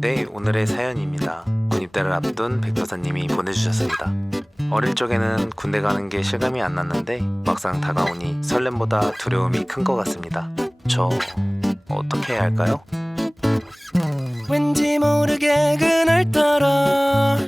네, 오늘의 사연입니다. 군입대를 앞둔 백도사님이 보내주셨습니다. 어릴 적에는 군대 가는 게 실감이 안 났는데 막상 다가오니 설렘보다 두려움이 큰 것 같습니다. 저 어떻게 해야 할까요? 왠지 모르게 그날 따라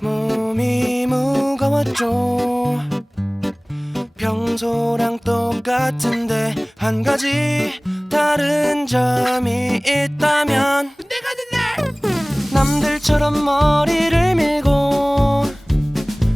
몸이 무거웠죠 평소랑 똑같은데 한 가지 다른 점이 있다면 남들처럼 머리를 밀고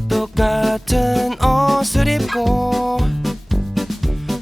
똑같은 옷을 입고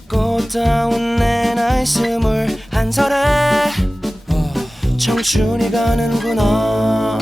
꽃다운 내 나이 스물 한 살에 청춘이 가는구나.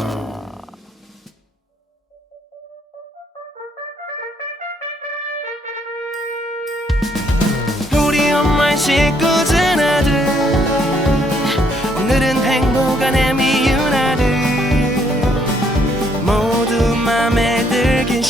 우리 엄마의 식구진 아들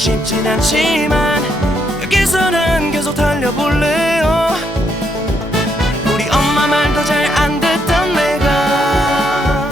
쉽진 않지만 여기서는 계속 달려볼래요. 우리 엄마 말도 잘 안 듣던 내가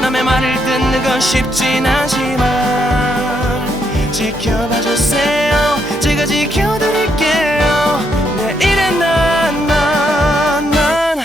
남의 말을 듣는 건 쉽진 않지만 지켜봐 주세요. 제가 지켜드릴게요. 내일은 난난난난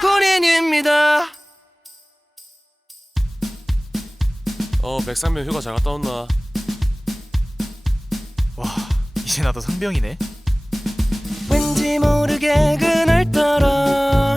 군인입니다. 어 백상면 휴가 잘 갔다 온나 와 이제 나도 상병이네. 왠지 모르게 그날 따라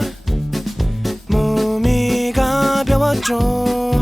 몸이 가벼웠죠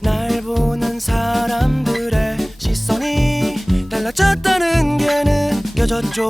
날 보는 사람들의 시선이 달라졌다는 게 느껴졌죠.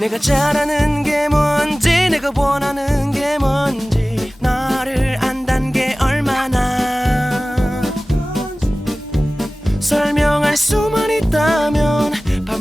내가 잘하는 게 뭔지 내가 원하는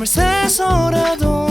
밤을 새서라도.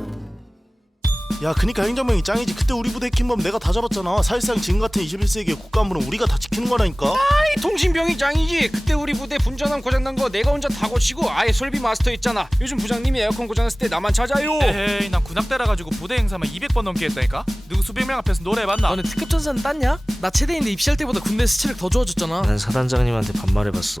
야 그니까 행정병이 짱이지. 그때 우리 부대 킴범 내가 다 잡았잖아. 사실상 지금 같은 21세기의 국가안보는 우리가 다 지키는 거라니까. 통신병이 짱이지. 그때 우리 부대 분전함 고장난 거 내가 혼자 다 고치고 아예 설비 마스터 했잖아. 요즘 부장님이 에어컨 고장났을 때 나만 찾아요. 에이 난 군악대라 가지고 부대 행사만 200번 넘게 했다니까. 누구 수백 명 앞에서 노래해봤나? 너는 특급 전사는 땄냐? 나 체대인데 입시할 때보다 군대 스체력 더 좋아졌잖아. 난 사단장님한테 반말해봤어.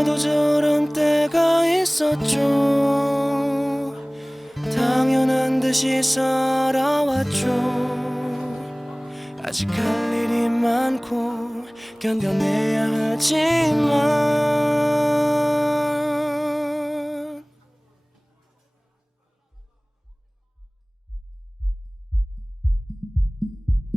나도 저런 때가 있었죠. 당연한 듯이 살아왔죠. 아직 할 일이 많고 견뎌내야 하지만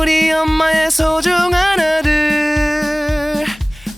우리 엄마의 소중한 아들.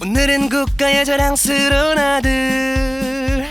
오늘은 국가의 자랑스러운 아들.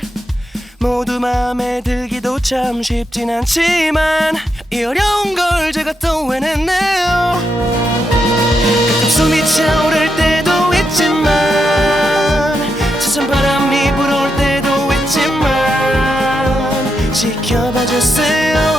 모두 마음에 들기도 참 쉽진 않지만 이 어려운 걸 제가 또 해냈네요. 가끔 숨이 차오를 때도 있지만 차찬 바람이 불어올 때도 있지만 지켜봐 주세요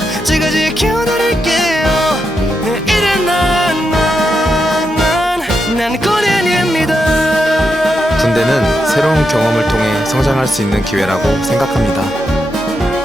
군대는 새로운 경험을 통해 성장할 수 있는 기회라고 생각합니다.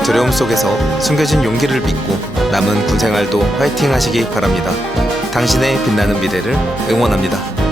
두려움 속에서 숨겨진 용기를 믿고 남은 군 생활도 화이팅 하시기 바랍니다. 당신의 빛나는 미래를 응원합니다.